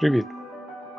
Привіт!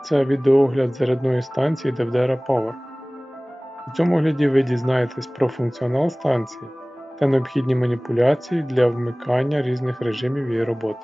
Це відеоогляд зарядної станції Devdera Power. У цьому огляді ви дізнаєтесь про функціонал станції та необхідні маніпуляції для вмикання різних режимів її роботи.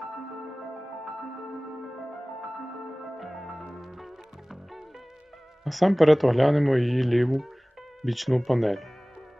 Насамперед оглянемо її ліву бічну панель.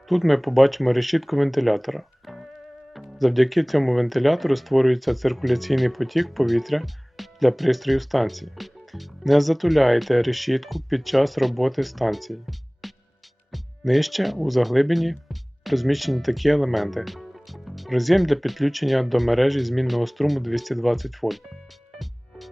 Тут ми побачимо решітку вентилятора. Завдяки цьому вентилятору створюється циркуляційний потік повітря для пристроїв станції. Не затуляйте решітку під час роботи станції. Нижче у заглибині розміщені такі елементи. Роз'єм для підключення до мережі змінного струму 220 В.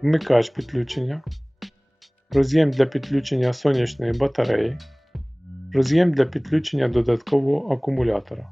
Вмикач підключення. Роз'єм для підключення сонячної батареї. Роз'єм для підключення додаткового акумулятора.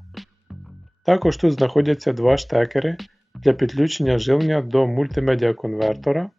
Також тут знаходяться два штекери для підключення живлення до мультимедіа конвертора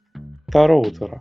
та роутера.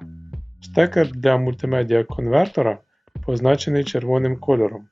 Штекер для мультимедіа конвертора позначений червоним кольором.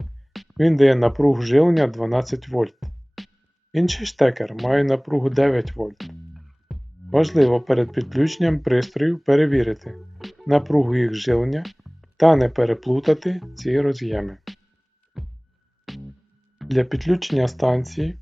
Він дає напругу живлення 12 В. Інший штекер має напругу 9 В. Важливо перед підключенням пристроїв перевірити напругу їх живлення та не переплутати ці роз'єми. Для підключення станції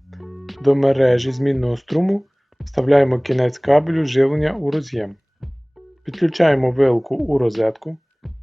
до мережі змінного струму вставляємо кінець кабелю живлення у роз'єм. Підключаємо вилку у розетку.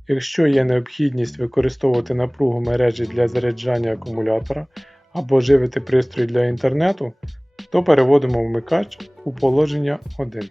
Якщо є необхідність використовувати напругу мережі для заряджання акумулятора або живити пристрій для інтернету, то переводимо вмикач у положення 1.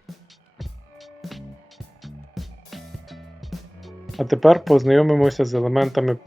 А тепер познайомимося з елементами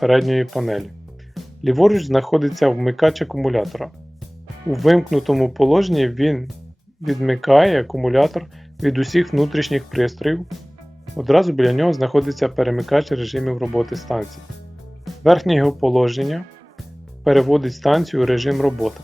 передньої панелі. Ліворуч знаходиться вмикач акумулятора. У вимкнутому положенні він відмикає акумулятор від усіх внутрішніх пристроїв. Одразу біля нього знаходиться перемикач режимів роботи станції. Верхнє його положення переводить станцію у режим робота.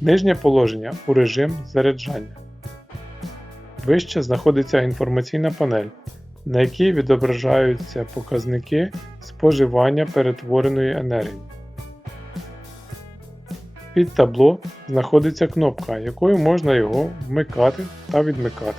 Нижнє положення у режим заряджання. Вище знаходиться інформаційна панель, на якій відображаються показники споживання перетвореної енергії. Під табло знаходиться кнопка, якою можна його вмикати та відмикати.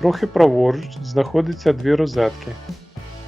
Трохи праворуч знаходяться дві розетки,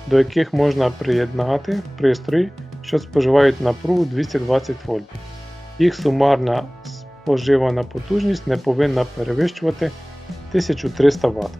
до яких можна приєднати пристрої, що споживають напругу 220 В. Їх сумарна споживана потужність не повинна перевищувати 1300 Вт.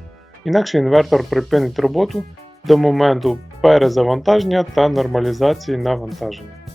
Інакше інвертор припинить роботу до моменту перезавантаження та нормалізації навантаження.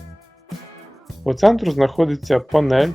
По центру знаходиться панель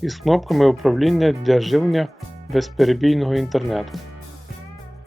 із кнопками управління для живлення безперебійного інтернету.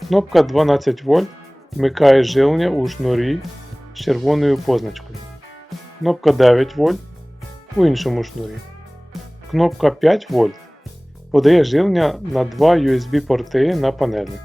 Кнопка 12 В вмикає живлення у шнурі з червоною позначкою. Кнопка 9 В у іншому шнурі. Кнопка 5 В подає живлення на два USB порти на панелі.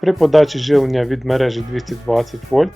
При подачі живлення від мережі 220 В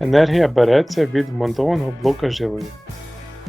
енергія береться від вмонтованого блока живлення.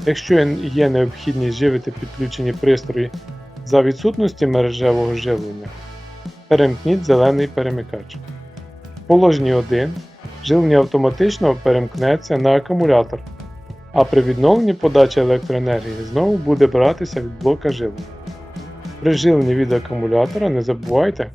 Якщо є необхідність живити підключені пристрої за відсутності мережевого живлення, перемкніть зелений перемикач. В положенні 1 живлення автоматично перемкнеться на акумулятор, а при відновленні подачі електроенергії знову буде братися від блока живлення. При живленні від акумулятора не забувайте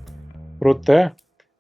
про те,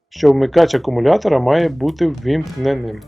що вмикач акумулятора має бути ввімкненим.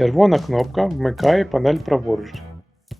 Червона кнопка вмикає панель праворуч.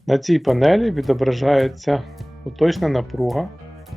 На цій панелі відображається поточна напруга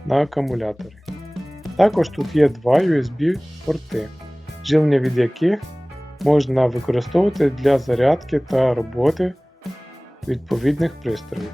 на акумуляторі. Також тут є два USB порти, живлення від яких можна використовувати для зарядки та роботи відповідних пристроїв.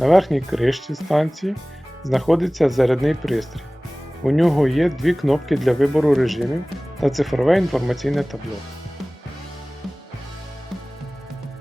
На верхній кришці станції знаходиться зарядний пристрій. У нього є дві кнопки для вибору режимів та цифрове інформаційне табло.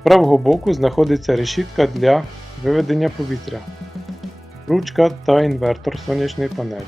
Правого боку знаходиться решітка для виведення повітря, ручка та інвертор сонячної панелі.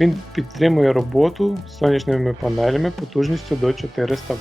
Він підтримує роботу з сонячними панелями потужністю до 400 Вт.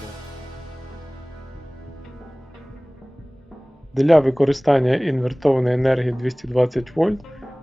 Для використання інвертованої енергії 220 В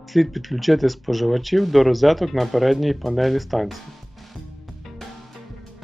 слід підключити споживачів до розеток на передній панелі станції.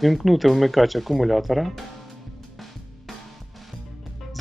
Вімкнути вмикач акумулятора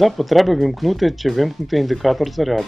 за потреби вимкнути чи вимкнути індикатор заряду.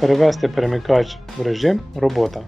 Перевести перемикач в режим робота.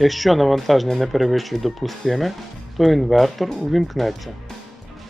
Якщо навантаження не перевищує допустиме, то інвертор увімкнеться.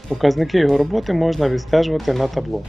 Показники його роботи можна відстежувати на табло.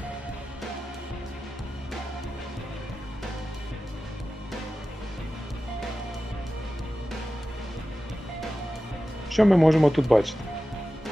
Що ми можемо тут бачити?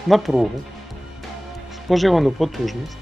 Напругу, споживану потужність,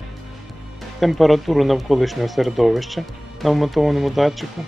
температуру навколишнього середовища на вмонтованому датчику,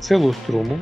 силу струму,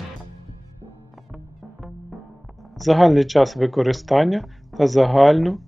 загальний час використання та загальну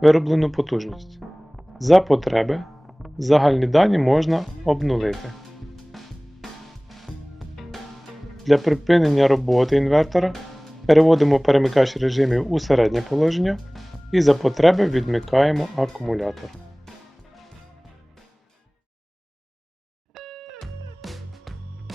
вироблену потужність. За потреби загальні дані можна обнулити. Для припинення роботи інвертора переводимо перемикач режимів у середнє положення і за потреби відмикаємо акумулятор.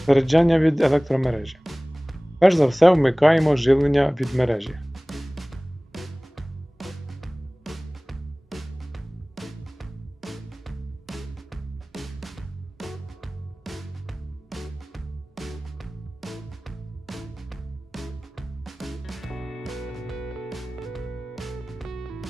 Заряджання від електромережі. Перш за все вмикаємо живлення від мережі.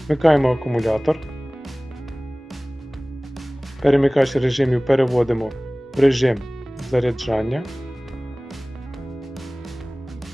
Вмикаємо акумулятор. Перемикач режимів переводимо в режим заряджання.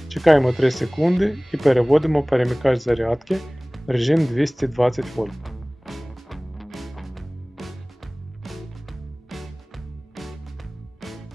Чекаємо 3 секунди і переводимо перемикач зарядки в режим 220 вольт.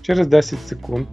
Через 10 секунд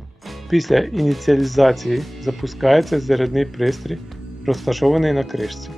після ініціалізації запускається зарядний пристрій, розташований на кришці.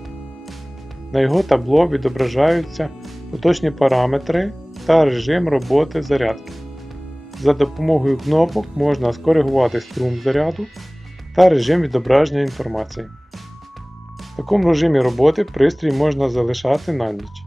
На його табло відображаються поточні параметри та режим роботи зарядки. За допомогою кнопок можна скоригувати струм заряду та режим відображення інформації. В такому режимі роботи пристрій можна залишати на ніч.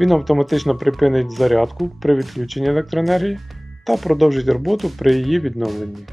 Він автоматично припинить зарядку при відключенні електроенергії та продовжить роботу при її відновленні.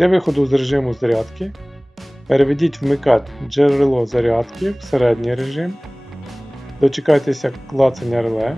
Для виходу з режиму зарядки переведіть вмикач джерело зарядки в середній режим. Дочекайтеся клацання реле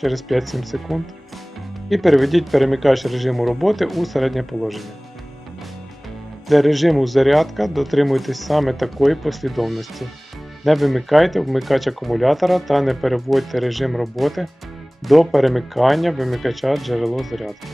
через 5-7 секунд. І переведіть перемикач режиму роботи у середнє положення. Для режиму зарядка дотримуйтесь саме такої послідовності. Не вимикайте вмикач акумулятора та не переводьте режим роботи до перемикання вимикача джерело зарядки.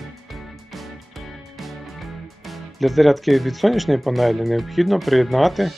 Для зарядки від сонячної панелі необхідно приєднати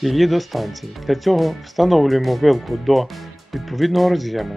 її до станції. Для цього встановлюємо вилку до відповідного роз'єму.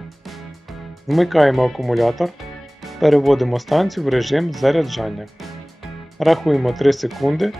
Вмикаємо акумулятор, переводимо станцію в режим заряджання. Рахуємо 3 секунди,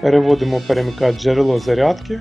переводимо перемикач джерело зарядки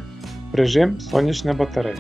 в режим сонячна батарея.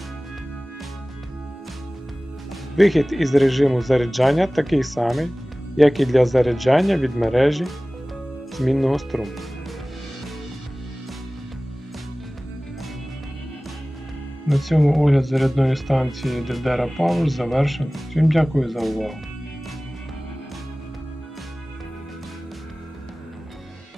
Вихід із режиму заряджання такий самий, як і для заряджання від мережі змінного струму. На цьому огляд зарядної станції Dedera Power завершено. Всім дякую за увагу.